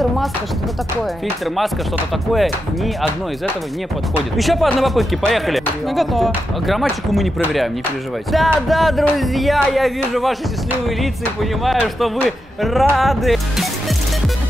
Фильтр, маска, что-то такое. Фильтр, маска, что-то такое, ни одно из этого не подходит. Еще по одной попытке, поехали. Мы готовы. А Грамматику мы не проверяем, не переживайте. Да-да, друзья, я вижу ваши счастливые лица и понимаю, что вы рады.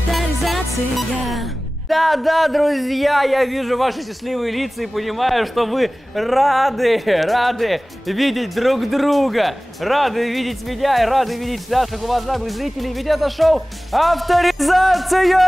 Авторизация. Да-да, друзья, я вижу ваши счастливые лица и понимаю, что вы рады, рады видеть друг друга, рады видеть меня и рады видеть наших уважаемых зрителей, ведь это шоу «Авторизация».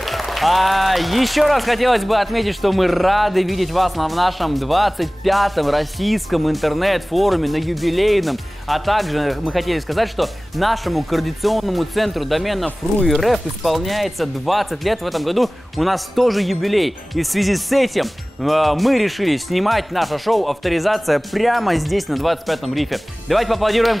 А еще раз хотелось бы отметить, что мы рады видеть вас на нашем 25-м российском интернет-форуме, на юбилейном. А также мы хотели сказать, что нашему координационному центру домена ФРУ.РФ исполняется 20 лет в этом году. У нас тоже юбилей. И в связи с этим э, мы решили снимать наше шоу «Авторизация» прямо здесь, на 25-м рифе. Давайте поаплодируем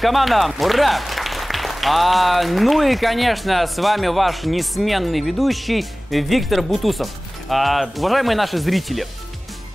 командам! Ура! А, ну и, конечно, с вами ваш несменный ведущий Виктор Бутусов. А, уважаемые наши зрители,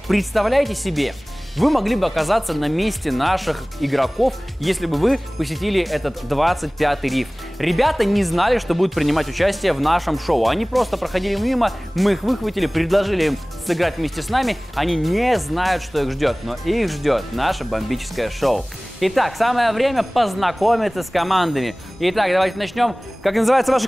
представляете себе, вы могли бы оказаться на месте наших игроков, если бы вы посетили этот 25-й риф. Ребята не знали, что будут принимать участие в нашем шоу. Они просто проходили мимо, мы их выхватили, предложили им сыграть вместе с нами. Они не знают, что их ждет, но их ждет наше бомбическое шоу. Итак, самое время познакомиться с командами. Итак, давайте начнем. Как называется ваша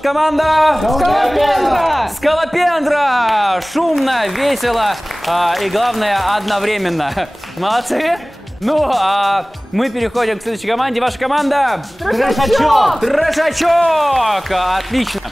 команда? Скалопендра! Скалопендра! Шумно, весело а, и, главное, одновременно. Молодцы! Ну, а мы переходим к следующей команде. Ваша команда? Трешачок! Трешачок! Отлично.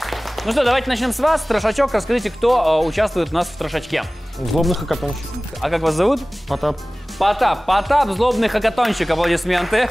Ну что, давайте начнем с вас. Трешачок, расскажите, кто э, участвует у нас в Трешачке. Злобный хакатонщик. А как вас зовут? Потап. Потап. Потап, злобный хакатонщик. Аплодисменты.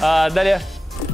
А, далее.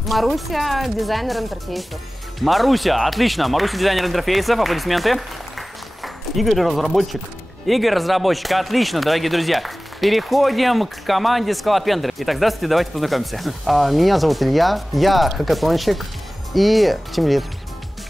Маруся, дизайнер интерфейсов. Маруся. Отлично. Маруся, дизайнер интерфейсов. Аплодисменты. Игорь разработчик. Игорь, разработчик. Отлично, дорогие друзья. Переходим к команде Скалопендры. Итак, здравствуйте, давайте познакомимся. А, Меня зовут Илья, я хакатонщик и тимлид.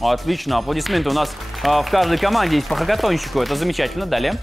Отлично, аплодисменты у нас а, в каждой команде есть по хакатонщику. Это замечательно. Далее.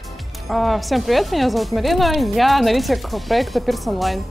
А, Всем привет, меня зовут Марина, я аналитик проекта Пирс Онлайн.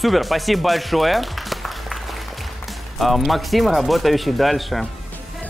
Супер, спасибо большое. А, Максим, работающий дальше.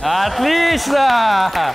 Отлично!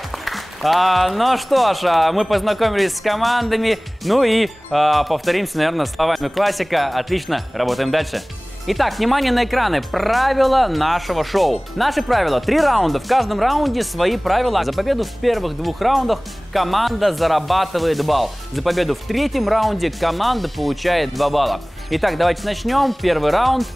А, ну что ж, а, мы познакомились с командами. Ну и а, повторимся, наверное, словами классика. Отлично, работаем дальше. Итак, внимание на экраны. Правила нашего шоу. Наши правила. Три раунда. В каждом раунде свои правила. За победу в первых двух раундах команда зарабатывает балл. За победу в третьем раунде команда получает 2 балла. Итак, давайте начнем. Первый раунд.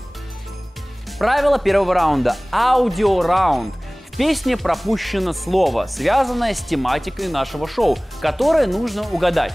Правило первого раунда. Аудиораунд. В песне пропущено слово, связанное с тематикой нашего шоу, которое нужно угадать.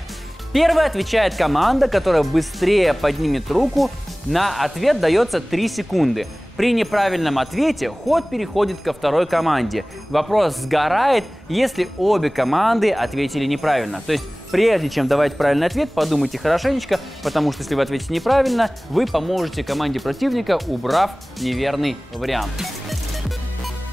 Первая отвечает команда, которая быстрее поднимет руку. На ответ дается 3 секунды. При неправильном ответе ход переходит ко второй команде. Вопрос сгорает, если обе команды ответили неправильно. То есть, прежде чем давать правильный ответ, подумайте хорошенечко, потому что если вы ответите неправильно, вы поможете команде противника, убрав неверный вариант.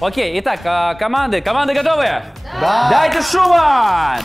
Окей, итак, а, команды, команды готовы? Да. Дайте шума!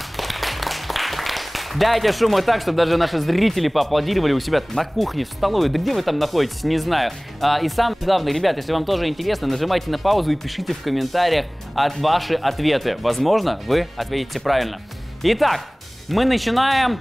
Дайте шума так, чтобы даже наши зрители поаплодировали у себя на кухне, в столовой, да где вы там находитесь, не знаю. А, и самое главное, ребят, если вам тоже интересно, нажимайте на паузу и пишите в комментариях от ваши ответы. Возможно, вы ответите правильно. Итак, мы начинаем.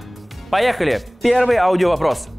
Поехали. Первый аудиовопрос.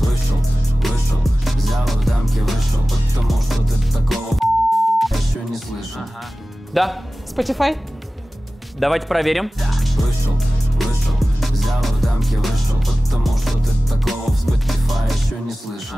Вышел, вышел, взял в дамки, вышел, потому что ты такого еще не слышал. Да, Spotify? давайте проверим. Вышел, Еще не слышал.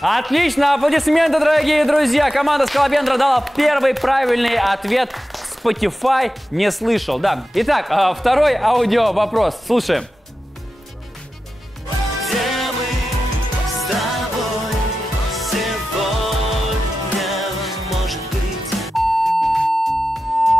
Отлично, аплодисменты, дорогие друзья. Команда Скалопендра дала первый правильный ответ. Spotify не слышал, да. Итак, а, второй аудио вопрос. Слушаем.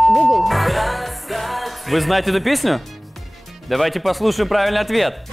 Google. Вы знаете эту песню? Давайте послушаем правильный ответ.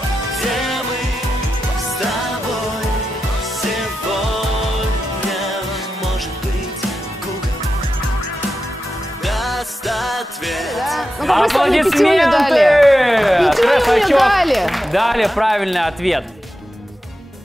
Ну, как раз мне пятерню дали. Трэш-очок. дали. Дали правильный ответ.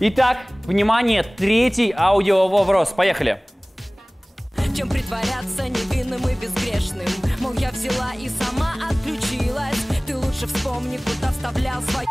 Итак, внимание, третий аудио вопрос. Поехали. чем притворяться невинным и безгрешным. Мол, я взяла и сама отключилась. Ты лучше вспомни, куда вставлял свой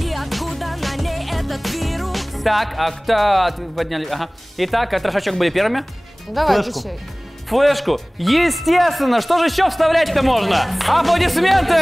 и откуда на ней этот вирус. Так, а кто подняли? Ага. Итак, а трошачок были первыми? Давай, Флешку. отвечай. Флешку. Естественно, что же еще вставлять-то можно? Аплодисменты!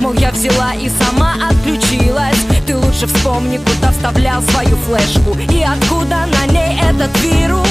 Мол, я взяла и сама отключилась. Ты лучше вспомни, куда вставлял свою флешку и откуда на ней этот вирус.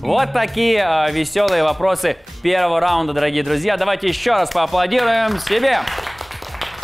Вот такие э, веселые вопросы первого раунда, дорогие друзья. Давайте еще раз поаплодируем себе.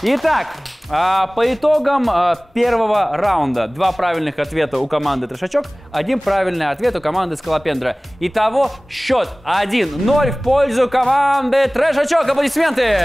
Итак, а, по итогам а, первого раунда два правильных ответа у команды Трешачок, один правильный ответ у команды Скалопендра. Итого счет 1-0 в пользу команды Трешачок. Аплодисменты!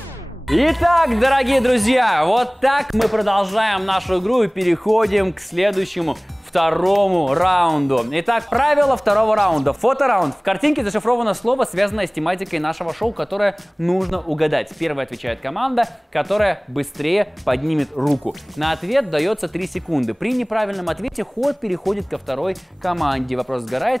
Итак, дорогие друзья, вот так мы продолжаем нашу игру и переходим к следующему второму раунду. Итак, правила второго раунда. Фотораунд. В картинке зашифровано слово, связанное с тематикой нашего шоу, которое нужно угадать. Первая отвечает команда, которая быстрее поднимет руку. На ответ дается 3 секунды. При неправильном ответе ход переходит ко второй команде. Вопрос сгорает,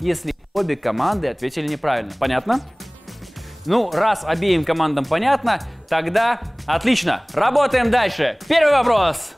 если обе команды ответили неправильно. Понятно? Ну, раз обеим командам понятно, тогда отлично. Работаем дальше. Первый вопрос.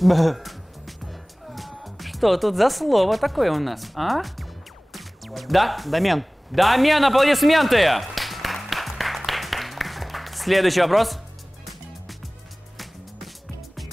Что тут за слово такое у нас, а? Да? Домен. Домен, аплодисменты! Следующий вопрос.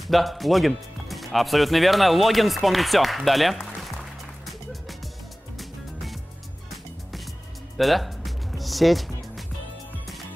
Да, Логин. абсолютно верно. Логин вспомнить все. Далее. Да-да. Сеть.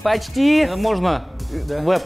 Почти. Э, Можно веб.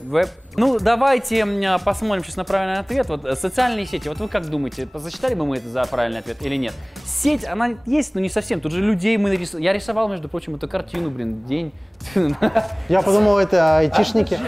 Веб. Ну, давайте м, посмотрим сейчас на правильный ответ. Вот э, социальные сети. Вот вы как думаете, засчитали бы мы это за правильный ответ или нет? Сеть, она есть, но не совсем. Тут же людей мы нарисовали. Я рисовал, между прочим, эту картину, блин, день. Я подумал, это айтишники.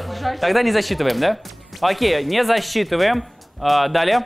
Тогда не засчитываем, да? Окей, не засчитываем. А, далее.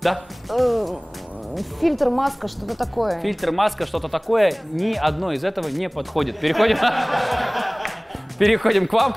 Да, Э, Фильтр, маска, что-то такое. фильтр, маска, что-то такое. Ни одно из этого не подходит. Переходим. Переходим к вам.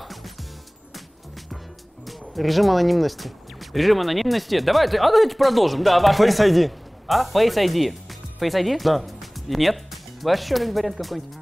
Режим анонимности. Режим анонимности. Давайте, а давайте продолжим. Да, ваш Face ID. А? Face ID. Face ID? Да. И нет? Ваш еще вариант какой-нибудь?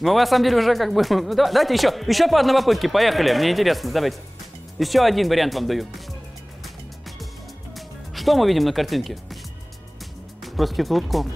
Мы на самом деле уже как бы... ну, да- давайте еще, еще по одной попытке, поехали. Мне интересно, давайте. Еще один вариант вам даю. Что мы видим на картинке? Проститутку.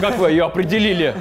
Как, вы ее определили?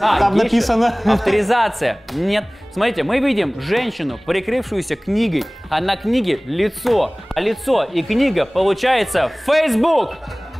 А, Там гейша. написано. Авторизация. Нет. Смотрите, мы видим женщину, прикрывшуюся книгой, а на книге лицо. А лицо и книга получается Facebook.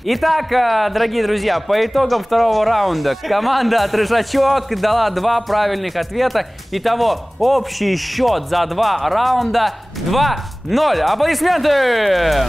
Итак, э, дорогие друзья, по итогам второго раунда команда Трешачок дала два правильных ответа. Итого общий счет за два раунда 2-0. Аплодисменты!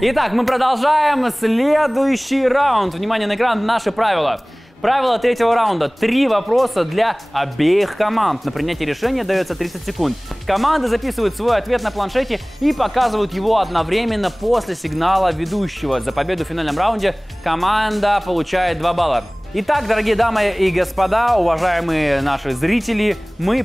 Итак, мы продолжаем следующий раунд. Внимание на экран, наши правила. Правило третьего раунда. Три вопроса для обеих команд. На принятие решения дается 30 секунд. Команды записывают свой ответ на планшете и показывают его одновременно после сигнала ведущего. За победу в финальном раунде команда получает 2 балла. Итак, дорогие дамы и господа, уважаемые наши зрители, мы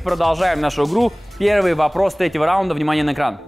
продолжаем нашу игру. Первый вопрос третьего раунда. Внимание на экран.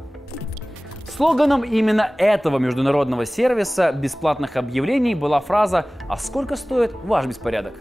Слоганом именно этого международного сервиса бесплатных объявлений была фраза «А сколько стоит ваш беспорядок?»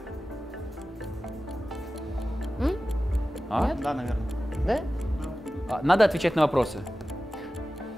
А? Да, наверное. Да? А, Надо отвечать на вопросы.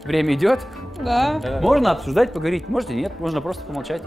Время идет. Да. Можно обсуждать, поговорить. Можете нет, можно просто помолчать.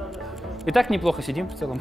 И так неплохо сидим в целом.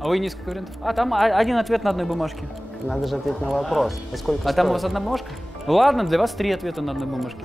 А вы несколько вариантов? А там один ответ на одной бумажке. Надо же ответить на вопрос. А сколько А там у вас одна бумажка? Ладно, для вас три ответа на одной бумажке.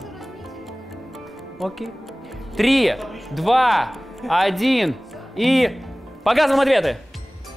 Окей. Три, два, один и показываем ответы.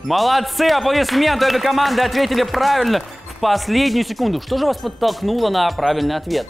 Молодцы, аплодисменты, обе команды ответили правильно в последнюю секунду. Что же вас подтолкнуло на правильный ответ?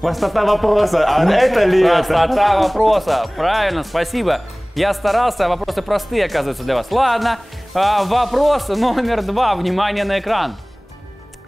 Простота вопроса. А это ли это? Простота вопроса. Правильно, спасибо. Я старался, а вопросы простые, оказываются, для вас. Ладно, а, вопрос номер два. Внимание на экран.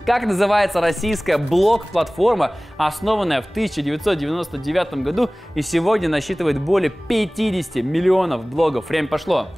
Как называется российская блог-платформа, основанная в 1999 году и сегодня насчитывает более 50 миллионов блогов? Время пошло.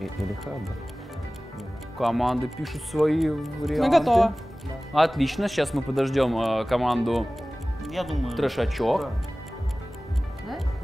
Или Хабр. Команды пишут свои варианты. Мы готовы. Отлично, сейчас мы подождем э, команду Я думаю... Трешачок.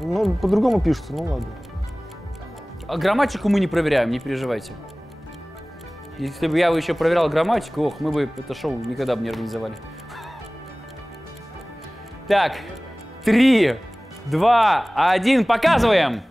Ну, по-другому пишется, ну ладно. А грамматику мы не проверяем, не переживайте. Если бы я еще проверял грамматику, ох, мы бы это шоу никогда бы не организовали. Так, три, два, один, показываем!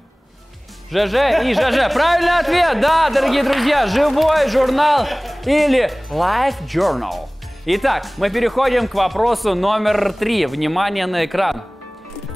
ЖЖ и ЖЖ. Правильный ответ, да, дорогие друзья, живой журнал или Life Journal. Итак, мы переходим к вопросу номер три. Внимание на экран.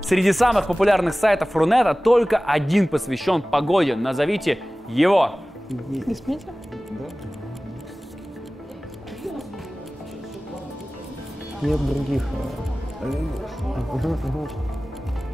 Среди самых популярных сайтов Рунета только один посвящен погоде. Назовите его. Лесмедиа? Нет других.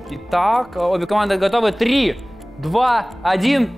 Итак, обе команды готовы. Три, два, один.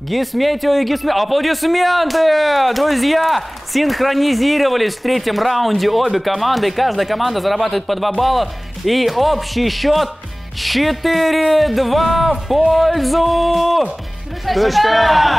Гисметио и Гисме... Аплодисменты! Друзья, синхронизировались в третьем раунде обе команды. И каждая команда зарабатывает по 2 балла. И общий счет 4-2 в пользу...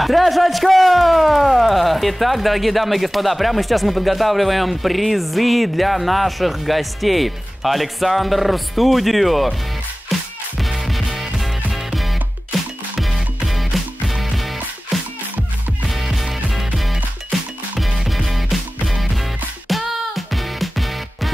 Трешачка! Итак, дорогие дамы и господа, прямо сейчас мы подготавливаем призы для наших гостей. Александр в студию.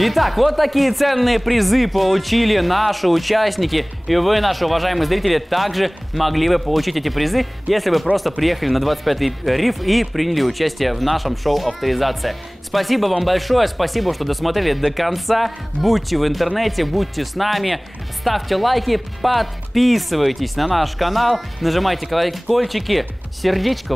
Итак, вот такие ценные призы получили наши участники. И вы, наши уважаемые зрители, также могли бы получить эти призы, если бы просто приехали на 25-й риф и приняли участие в нашем шоу «Авторизация». Спасибо вам большое, спасибо, что досмотрели до конца. Будьте в интернете, будьте с нами, ставьте лайки, подписывайтесь на наш канал, нажимайте колокольчики. Сердечко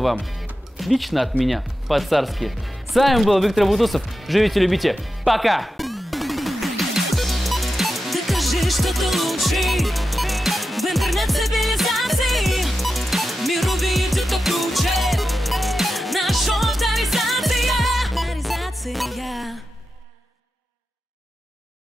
вам лично от меня, по-царски. С вами был Виктор Бутусов. Живите, любите. Пока!